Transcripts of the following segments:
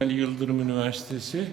Ali Yıldırım Üniversitesi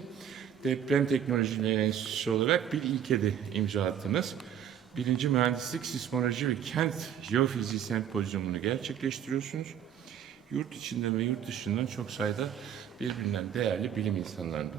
Deprem Teknolojileri Enstitüsü olarak bir ilke de imza attınız. Birinci Mühendislik, Sismoloji ve Kent Jeofiziği Sempozyumunu gerçekleştiriyorsunuz. Yurt içinden ve yurt dışından çok sayıda birbirinden değerli bilim insanlarını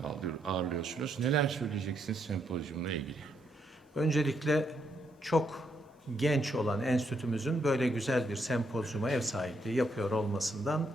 ağırlıyorsunuz. Neler söyleyeceksiniz sempozyumla ilgili? Öncelikle çok genç olan enstitümüzün böyle güzel bir sempozyuma ev sahipliği yapıyor olmasından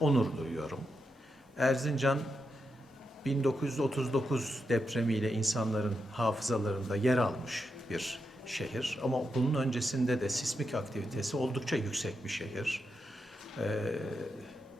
onur duyuyorum. Erzincan 1939 depremiyle insanların hafızalarında yer almış bir şehir ama bunun öncesinde de sismik aktivitesi oldukça yüksek bir şehir. Ee,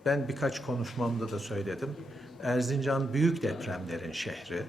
ben birkaç konuşmamda da söyledim. Erzincan büyük depremlerin şehri.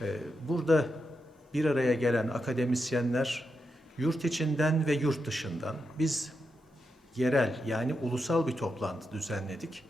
Ee, burada bir araya gelen akademisyenler yurt içinden ve yurt dışından biz yerel yani ulusal bir toplantı düzenledik.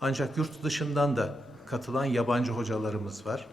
Ancak yurt dışından da katılan yabancı hocalarımız var.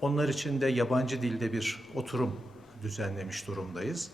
Onlar için de yabancı dilde bir oturum düzenlemiş durumdayız.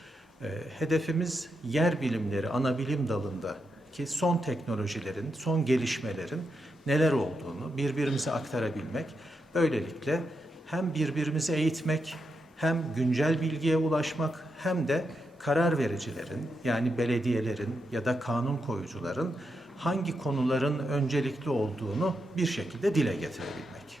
Ee, hedefimiz yer bilimleri ana bilim dalında ki son teknolojilerin, son gelişmelerin neler olduğunu birbirimize aktarabilmek. Böylelikle hem birbirimizi eğitmek, hem güncel bilgiye ulaşmak hem de karar vericilerin yani belediyelerin ya da kanun koyucuların hangi konuların öncelikli olduğunu bir şekilde dile getirebilmek.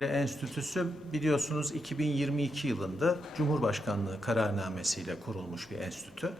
Enstitüsü biliyorsunuz 2022 yılında Cumhurbaşkanlığı kararnamesiyle kurulmuş bir enstitü.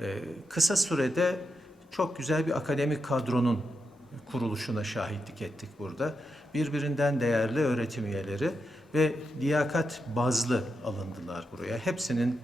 Ee, kısa sürede çok güzel bir akademik kadronun kuruluşuna şahitlik ettik burada. Birbirinden değerli öğretim üyeleri ve liyakat bazlı alındılar buraya. Hepsinin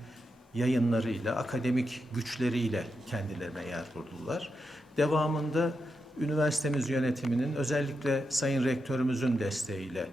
yayınlarıyla, akademik güçleriyle kendilerine yer buldular. Devamında üniversitemiz yönetiminin özellikle Sayın Rektörümüzün desteğiyle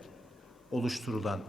oluşturulan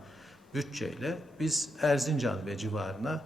bütçeyle biz Erzincan ve civarına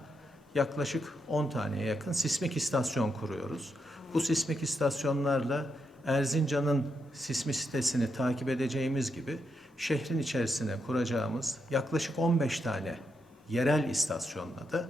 yaklaşık 10 taneye yakın sismik istasyon kuruyoruz. Bu sismik istasyonlarla Erzincan'ın sismisitesini takip edeceğimiz gibi şehrin içerisine kuracağımız yaklaşık 15 tane yerel istasyonla da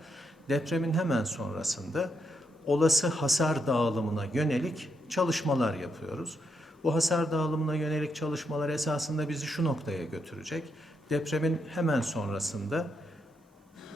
depremin hemen sonrasında olası hasar dağılımına yönelik çalışmalar yapıyoruz. Bu hasar dağılımına yönelik çalışmalar esasında bizi şu noktaya götürecek. Depremin hemen sonrasında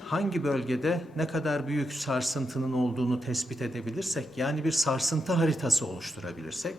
hangi bölgede ne kadar büyük sarsıntının olduğunu tespit edebilirsek, yani bir sarsıntı haritası oluşturabilirsek,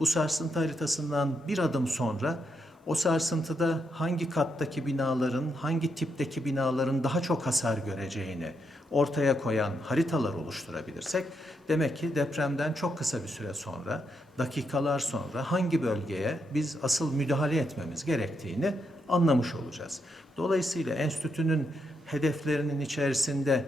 bu sarsıntı haritasından bir adım sonra o sarsıntıda hangi kattaki binaların, hangi tipteki binaların daha çok hasar göreceğini ortaya koyan haritalar oluşturabilirsek, demek ki depremden çok kısa bir süre sonra, dakikalar sonra hangi bölgeye biz asıl müdahale etmemiz gerektiğini anlamış olacağız. Dolayısıyla enstitünün hedeflerinin içerisinde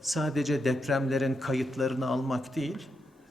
sadece depremlerin kayıtlarını almak değil,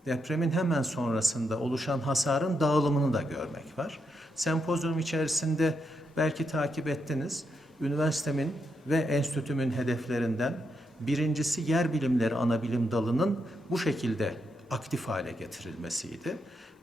depremin hemen sonrasında oluşan hasarın dağılımını da görmek var. Sempozyum içerisinde belki takip ettiniz, üniversitemin ve enstitümün hedeflerinden birincisi yer bilimleri ana bilim dalının bu şekilde aktif hale getirilmesiydi.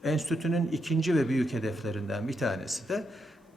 Enstitünün ikinci ve büyük hedeflerinden bir tanesi de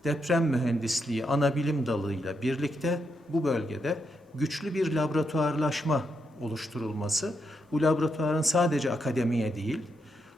deprem mühendisliği ana bilim dalıyla birlikte bu bölgede güçlü bir laboratuvarlaşma oluşturulması. Bu laboratuvarın sadece akademiye değil,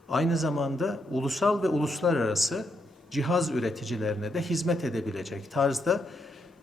aynı zamanda ulusal ve uluslararası cihaz üreticilerine de hizmet edebilecek tarzda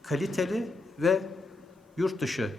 kaliteli ve yurt dışı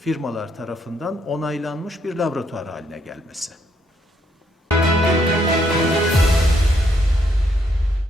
firmalar tarafından onaylanmış bir laboratuvar haline gelmesi.